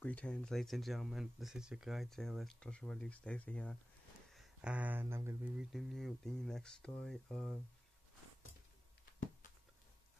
Greetings, ladies and gentlemen. This is your guide, JLS Joshua Lee Stacy here, and I'm going to be reading you the next story of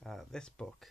uh, this book.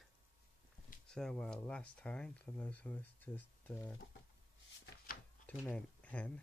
So, uh, last time, for those who was just uh, tuning in,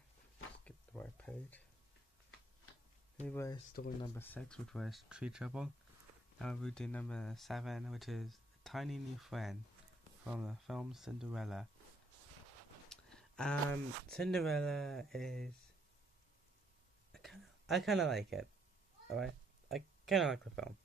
get the right page. We were story number six, which was Tree Trouble. Now we're reading number seven, which is Tiny New Friend from the film Cinderella. Um, Cinderella is. I kind of, I kind of like it. Alright, I kind of like the film.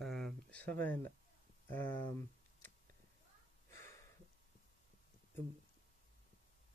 Um, something. Um.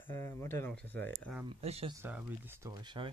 Um, I don't know what to say. Um, let's just uh, read the story, shall we?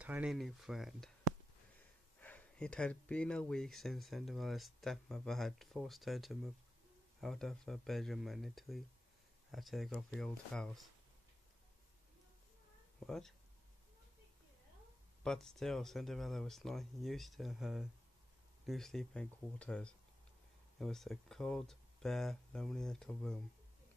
Tiny new friend. It had been a week since Cinderella's stepmother had forced her to move out of her bedroom and into the attic of the old house. What? But still, Cinderella was not used to her new sleeping quarters. It was a cold, bare, lonely little room.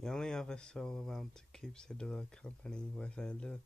The only other soul around to keep Cinderella company was a little,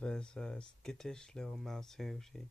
was a skittish little mouse who she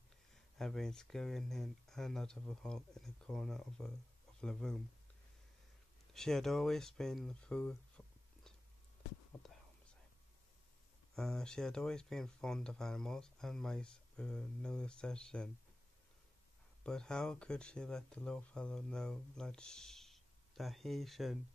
had been scurrying in and out of a hole in a corner of, a, of the room. She had always been through. What the hell am I saying? Uh, she had always been fond of animals, and mice were no exception. But how could she let the little fellow know that, sh- that he should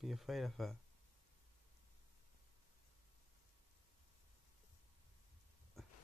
be afraid of her?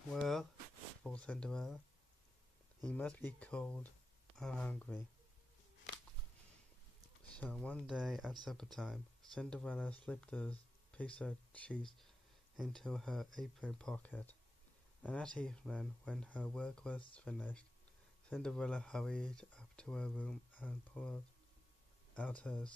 Well, thought Cinderella, he must be cold and hungry. So one day at supper time, Cinderella slipped a piece of cheese into her apron pocket. And that evening, when her work was finished, Cinderella hurried up to her room and pulled out her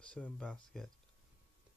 sewing basket.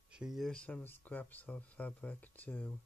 She used some scraps of fabric to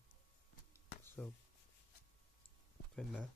so there.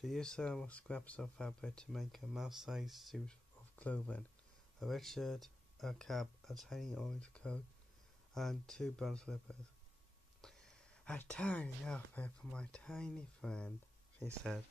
She used some scraps of fabric to make a mouse-sized suit of clothing, a red shirt, a cap, a tiny orange coat, and two brown slippers. A tiny outfit for my tiny friend, she said.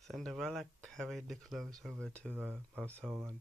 Cinderella carried the clothes over to uh, the mouse hole and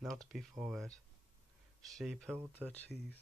knelt before it. She pulled the cheese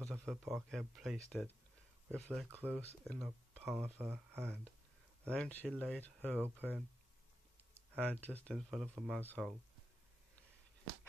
out of her pocket and placed it, with the clothes in the palm of her hand. Then she laid her open hand just in front of the mouse hole.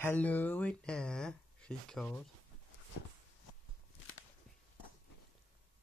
Hello in there, uh, she called.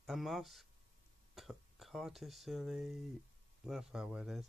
A mouse cautiously, whatever word is,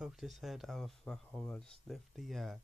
poked his head out of the hole and sniffed the air.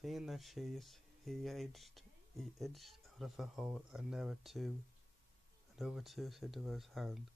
Seeing that she's, he edged, he edged out of the hole and never to, and over to Cinderella's hand.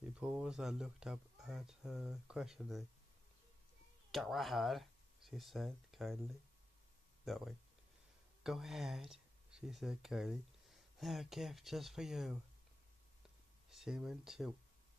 He paused and looked up at her questioningly. Go ahead, she said kindly. No, way. Go ahead, she said kindly. They're a gift just for you. Seeming to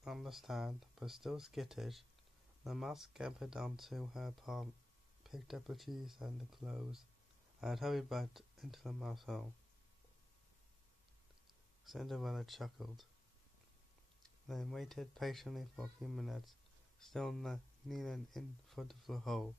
understand, but still skittish, the mouse scampered onto her palm, picked up the cheese and the clothes, and hurried back into the mouse hole. Cinderella chuckled then waited patiently for a few minutes, still kneeling in front of the hole.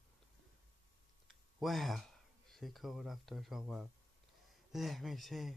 Well, she called after a short while, let me see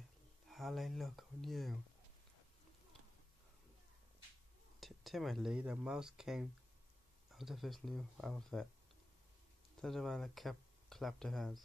how they look on you. T timidly, the mouse came out of his new outfit. Cinderella kept, clapped her hands.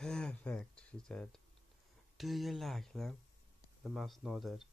Perfect, she said. Do you like them? The mouse nodded.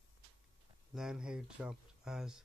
Then he jumped as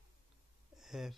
if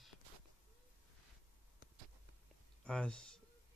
as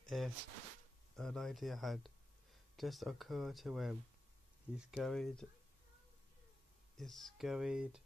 if an idea had just occurred to him. He scurried he scurried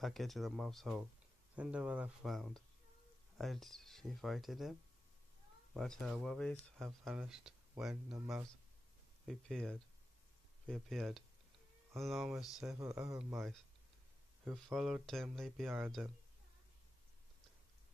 back into the mouse hole. Cinderella frowned. Had she frightened him? But her worries had vanished when the mouse reappeared. reappeared, along with several other mice who followed dimly behind him.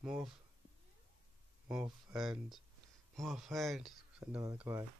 More, more friends, more friends, the cried.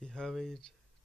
She hurried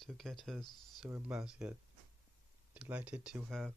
to get her sewing basket, delighted to have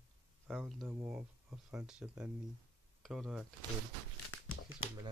found the warmth of friendship and the colder afternoon. Excuse me.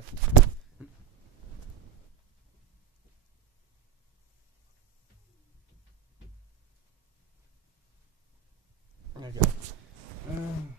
Um,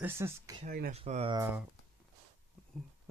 this is kind of a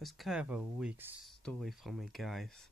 it's kind of a weak story for me, guys.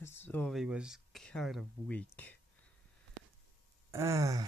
This story was kind of weak. Ah.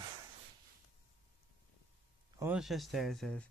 all it just says is,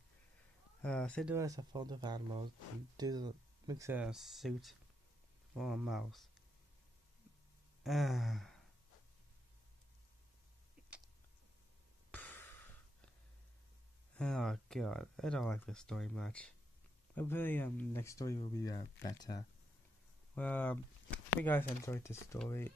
uh, Cinderella's a fond of animals and does makes a suit for a mouse. Ah. Oh god, I don't like this story much. Hopefully, um, next story will be uh, better. Well, um, hope you guys enjoyed this story,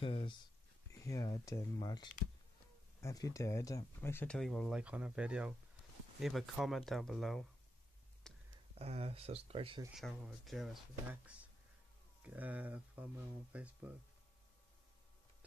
cause yeah, it didn't much. If you did, make sure to leave a like on the video, leave a comment down below, uh, subscribe to the channel with James for next, uh, follow me on Facebook,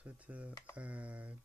Twitter, and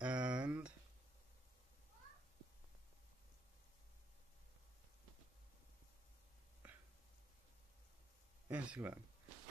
and Instagram.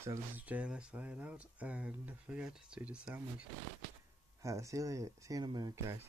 So this is JLS Laid Out, and don't forget to do the sandwich. Uh, see you later. See you in a minute, guys.